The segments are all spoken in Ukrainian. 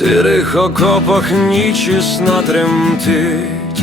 своїх окопах ніч ясна тремтить,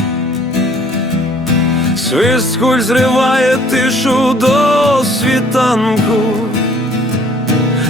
свист куль зриває тишу до світанку,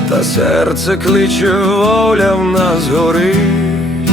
та серце кличе воля в нас горить.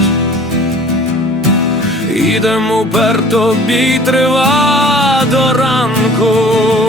Ідем уперто бій трива до ранку.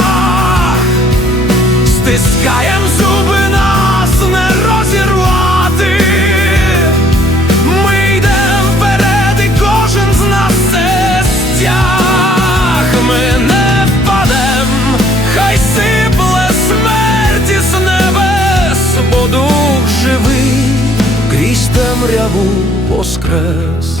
Воскрес.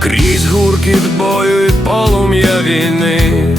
Крізь гуркіт бою і полум'я війни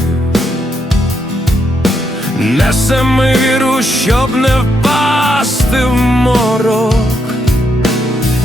Несем ми віру, щоб не впасти в морок,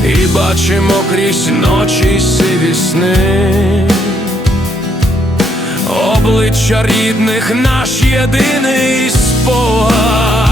і бачимо крізь ночі сиві сни, обличчя рідних наш єдиний спогад.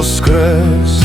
Воскрес.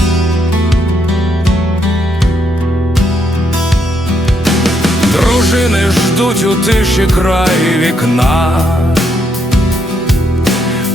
Дружини ждуть у тиші край вікна.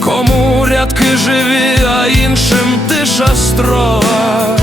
Кому рядки живі, а іншим тиша строга.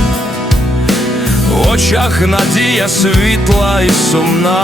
В очах надія світла і сумна.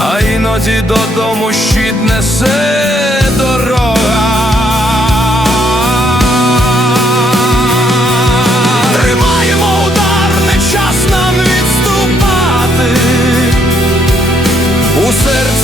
А іноді додому щит несе дорога.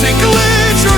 Серці клич,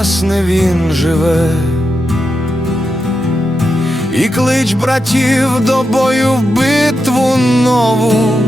вогонь не гасне, він живе, і клич братів до бою в битву нову.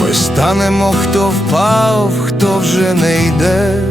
Ми станемо, хто впав, хто вже не йде,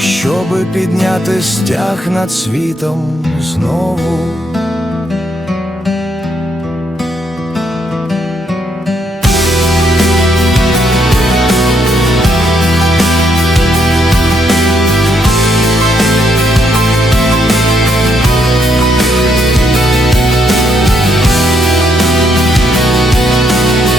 щоби підняти стяг над світом знову.